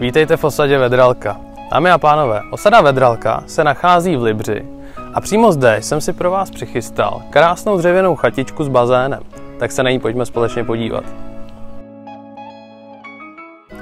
Vítejte v osadě Vedralka. Dámy a pánové, osada Vedralka se nachází v Libři a přímo zde jsem si pro vás přichystal krásnou dřevěnou chatičku s bazénem. Tak se na ní pojďme společně podívat.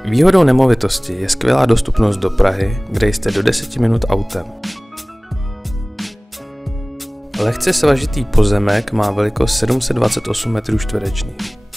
Výhodou nemovitosti je skvělá dostupnost do Prahy, kde jste do 10 minut autem. Lehce svažitý pozemek má velikost 728 m2.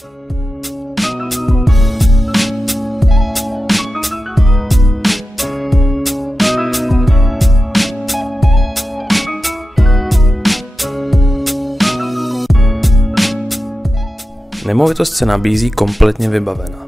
Nemovitost se nabízí kompletně vybavená.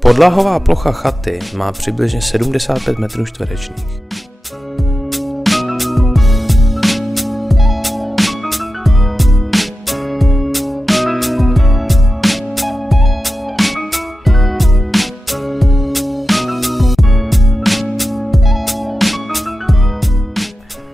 Podlahová plocha chaty má přibližně 75 metrů čtverečních.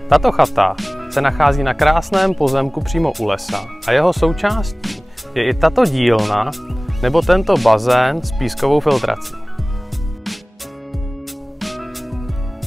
Tato chata se nachází na krásném pozemku přímo u lesa a jeho součástí je i tato dílna nebo tento bazén s pískovou filtrací.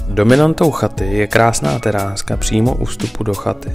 Dominantou chaty je krásná teráska přímo u vstupu do chaty.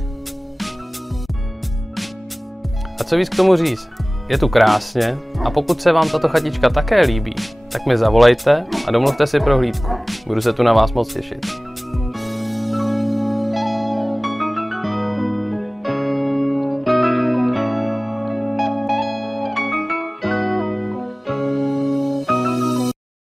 A co víc k tomu říct? Je tu krásně a pokud se vám tato chatička také líbí, tak mi zavolejte a domluvte si prohlídku. Budu se tu na vás moc těšit.